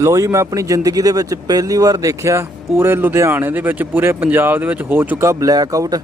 ਲੋ ਜੀ, ਮੈਂ ਆਪਣੀ ਜ਼ਿੰਦਗੀ ਦੇ ਵਿੱਚ ਪਹਿਲੀ ਵਾਰ ਦੇਖਿਆ ਪੂਰੇ ਲੁਧਿਆਣੇ ਦੇ ਵਿੱਚ, ਪੂਰੇ ਪੰਜਾਬ ਦੇ ਵਿੱਚ ਹੋ ਚੁੱਕਾ ਬਲੈਕ ਆਊਟ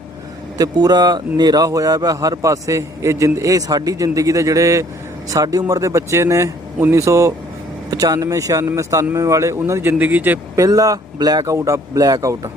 ਤੇ ਪੂਰਾ ਹਨੇਰਾ ਹੋਇਆ ਪਿਆ ਹਰ ਪਾਸੇ। ਇਹ ਜਿੰਦ, ਇਹ ਸਾਡੀ ਜ਼ਿੰਦਗੀ ਦੇ ਜਿਹੜੇ ਸਾਡੀ ਉਮਰ ਦੇ ਬੱਚੇ ਨੇ 1995 96 97 ਵਾਲੇ, ਉਹਨਾਂ ਦੀ ਜ਼ਿੰਦਗੀ 'ਚ ਪਹਿਲਾ ਬਲੈਕ ਆਊਟ ਆ ਬਲੈਕ ਆਊਟ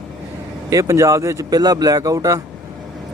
ਇਹ ਪੰਜਾਬ ਦੇ ਵਿੱਚ ਪਹਿਲਾ ਬਲੈਕ ਆਊਟ ਆ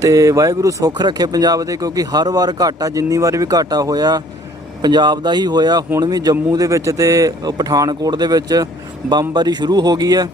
ਤੇ ਵਾਹਿਗੁਰੂ ਸੁੱਖ ਰੱਖੇ ਪੰਜਾਬ ਦੇ, ਕਿਉਂਕਿ ਹਰ ਵਾਰ ਘਾਟਾ, ਜਿੰਨੀ ਵਾਰ ਵੀ ਘਾਟਾ ਹੋਇਆ ਪੰਜਾਬ ਦਾ ਹੀ ਹੋਇਆ। ਹੁਣ ਵੀ ਜੰਮੂ ਦੇ ਵਿੱਚ ਤੇ ਪਠਾਨਕੋਟ ਦੇ ਵਿੱਚ ਬੰਬਾਰੀ ਸ਼ੁਰੂ ਹੋ ਗਈ ਹੈ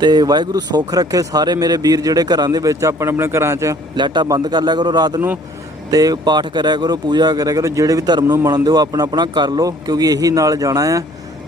ਤੇ ਵਾਹਿਗੁਰੂ ਸੁੱਖ ਰੱਖੇ ਸਾਰੇ ਮੇਰੇ ਵੀਰ ਜਿਹੜੇ ਘਰਾਂ ਦੇ ਵਿੱਚ ਆਪਣੇ ਆਪਣੇ ਘਰਾਂ 'ਚ ਲਾਈਟਾਂ ਬੰਦ ਕਰ ਲਿਆ ਕਰੋ ਰਾਤ ਨੂੰ ਤੇ ਪਾਠ ਕਰਿਆ ਕਰੋ, ਪੂਜਾ ਕਰਿਆ ਕਰੋ, ਜਿਹੜੇ ਵੀ ਧਰਮ ਨੂੰ ਮੰਨਦੇ ਹੋ ਆਪਣਾ ਆਪਣਾ ਕਰ ਲਓ ਕਿਉਂਕਿ ਇਹੀ ਨਾਲ ਜਾਣਾ ਆ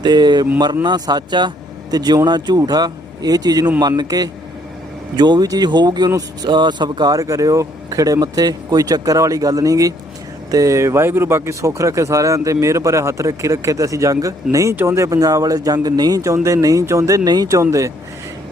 ਤੇ ਮਰਨਾ ਸੱਚ ਆ ਤੇ ਜਿਉਣਾ ਝੂਠ ਆ, ਇਹ ਚੀਜ਼ ਨੂੰ ਮੰਨ ਕੇ ਜੋ ਵੀ ਚੀਜ਼ ਹੋਊਗੀ ਉਹਨੂੰ ਸਵੀਕਾਰ ਕਰਿਓ, ਖਿੜੇ ਮੱਥੇ, ਕੋਈ ਚੱਕਰ ਵਾਲੀ ਗੱਲ ਨਹੀਂਗੀ ਤੇ ਵਾਹਿਗੁਰੂ ਬਾਕੀ ਸੁੱਖ ਰੱਖੇ ਸਾਰਿਆਂ ਤੇ ਮਿਹਰ ਭਰੇ ਹੱਥ ਰੱਖੀ ਰੱਖੇ ਤੇ ਅਸੀਂ ਜੰਗ ਨਹੀਂ ਚਾਹੁੰਦੇ, ਪੰਜਾਬ ਵਾਲੇ ਜੰਗ ਨਹੀਂ ਚਾਹੁੰਦੇ ਨਹੀਂ ਚਾਹੁੰਦੇ ਨਹੀਂ ਚਾਹੁੰਦੇ।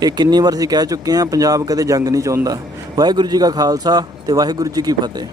ਇਹ ਕਿੰਨੀ ਵਾਰ ਅਸੀਂ ਕਹਿ ਚੁੱਕੇ ਹਾਂ, ਪੰਜਾਬ ਕਦੇ ਜੰਗ ਨਹੀਂ ਚਾਹੁੰਦਾ। ਵਾਹਿਗੁਰੂ ਜੀ ਕਾ ਖਾਲਸਾ ਤੇ ਵਾਹਿਗੁਰੂ ਜੀ ਕੀ ਫਤਿਹ।